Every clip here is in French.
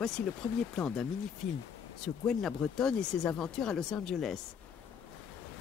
Voici le premier plan d'un mini-film sur Gwen la Bretonne et ses aventures à Los Angeles.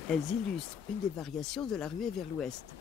Elles illustrent une des variations de la ruée vers l'ouest.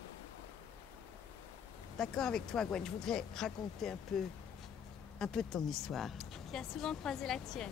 D'accord avec toi, Gwen, je voudrais raconter un peu, un peu de ton histoire. Qui a souvent croisé la tienne.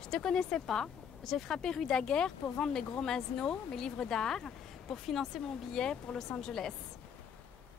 Je te connaissais pas. J'ai frappé rue Daguerre pour vendre mes gros Masno, mes livres d'art, pour financer mon billet pour Los Angeles.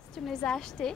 Si tu me les as achetés.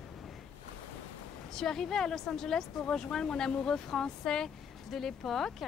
Je suis arrivée à Los Angeles pour rejoindre mon amoureux français de l'époque.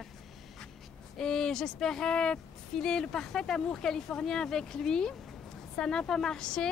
Et j'espérais filer le parfait amour californien avec lui. Ça n'a pas marché.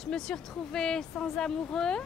Je me suis retrouvée sans amoureux,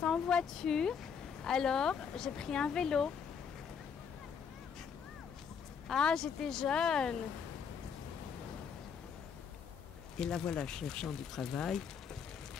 sans voiture. Alors, j'ai pris un vélo. Ah, j'étais jeune. Et la voilà cherchant du travail,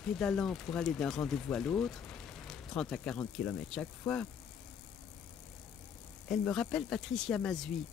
pédalant pour aller d'un rendez-vous à l'autre, 30 à 40 km chaque fois. Elle me rappelle Patricia Mazui,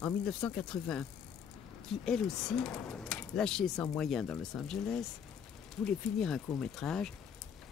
en 1980, qui elle aussi, lâchée sans moyens dans Los Angeles, voulait finir un court métrage,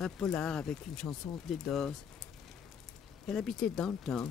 un polar avec une chanson des Doors. Elle habitait downtown.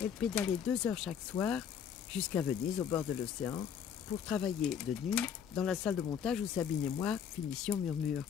Elle pédalait deux heures chaque soir jusqu'à Venise, au bord de l'océan, pour travailler de nuit dans la salle de montage où Sabine et moi finissions Murmure.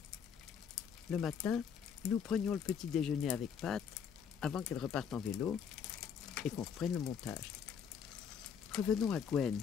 Le matin, nous prenions le petit déjeuner avec Pat avant qu'elle reparte en vélo et qu'on reprenne le montage. Revenons à Gwen.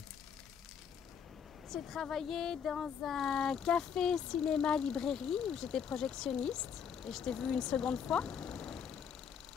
J'ai travaillé dans un café, cinéma, librairie où j'étais projectionniste et je t'ai vu une seconde fois.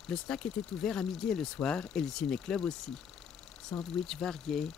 Le snack était ouvert à midi et le soir et le ciné-club aussi. Sandwich varié,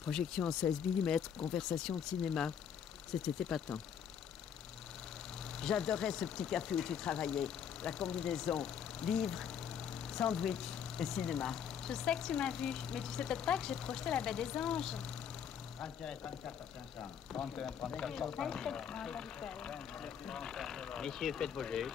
projection en 16 mm, conversation de cinéma. C'était épatant. J'adorais ce petit café où tu travaillais. La combinaison livre, sandwich et cinéma. Je sais que tu m'as vu, mais tu sais peut-être pas que j'ai projeté la baie des anges. 31 et 34, ça tient ça. 31, 34, Messieurs, faites vos jets.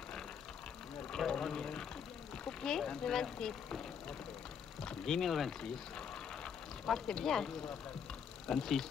Copier le 26. 10 026. Je crois que c'est bien. 26.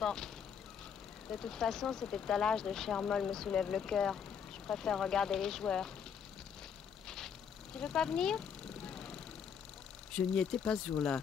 Bon. De toute façon, cet étalage de chair molle me soulève le cœur. Je préfère regarder les joueurs. Tu veux pas venir? Je n'y étais pas ce jour-là,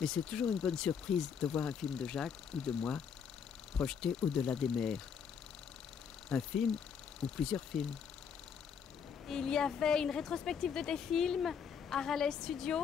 mais c'est toujours une bonne surprise de voir un film de Jacques ou de moi projeté au-delà des mers. Un film ou plusieurs films. Il y avait une rétrospective de tes films à Raleigh Studio?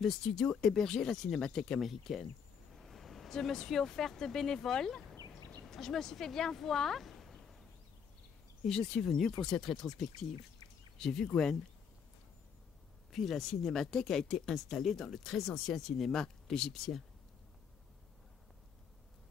Le studio hébergeait la cinémathèque américaine. Je me suis offerte bénévole. Je me suis fait bien voir. Et je suis venue pour cette rétrospective. J'ai vu Gwen. Puis la cinémathèque a été installée dans le très ancien cinéma l'Égyptien.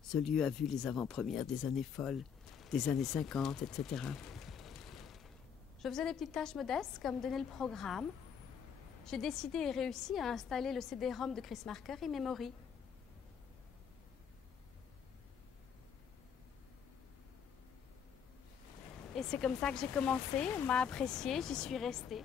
Ce lieu a vu les avant-premières des années folles, des années 50, etc. Je faisais des petites tâches modestes comme donner le programme. J'ai décidé et réussi à installer le CD-ROM de Chris Marker et Memory. Et c'est comme ça que j'ai commencé, on m'a apprécié, j'y suis restée.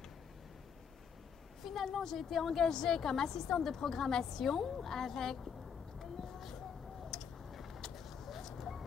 Finalement, j'ai été engagée comme assistante de programmation avec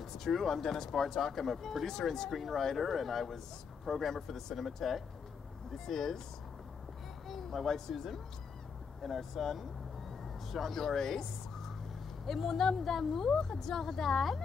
It's true. I'm Dennis Bartok. I'm a producer and screenwriter, and I was programmer for the Cinematheque. This is my wife Susan and our son Sean Dorace. et mon homme d'amour, Jordan,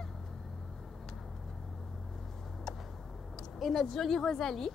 et notre jolie Rosalie.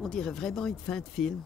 On dirait vraiment une fin de film.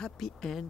Happy End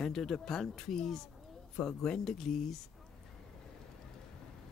Under the Palm Trees for Gwen de Glees.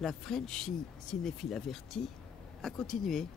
La Frenchie cinéphile avertie a continué.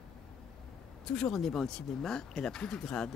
Toujours en aimant le cinéma, elle a pris du grade.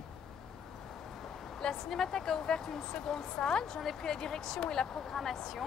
La Cinémathèque a ouvert une seconde salle, j'en ai pris la direction et la programmation.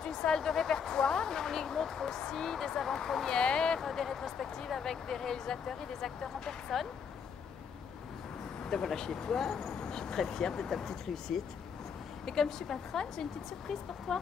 C'est une salle de répertoire, mais on y montre aussi des avant-premières, des rétrospectives avec des réalisateurs et des acteurs en personne. Te voilà chez toi. Je suis très fière de ta petite réussite. Et comme je suis patronne, j'ai une petite surprise pour toi.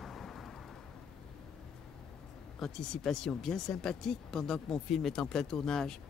Anticipation bien sympathique pendant que mon film est en plein tournage.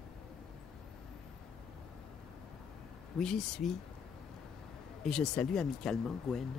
Oui, j'y suis. Et je salue amicalement Gwen.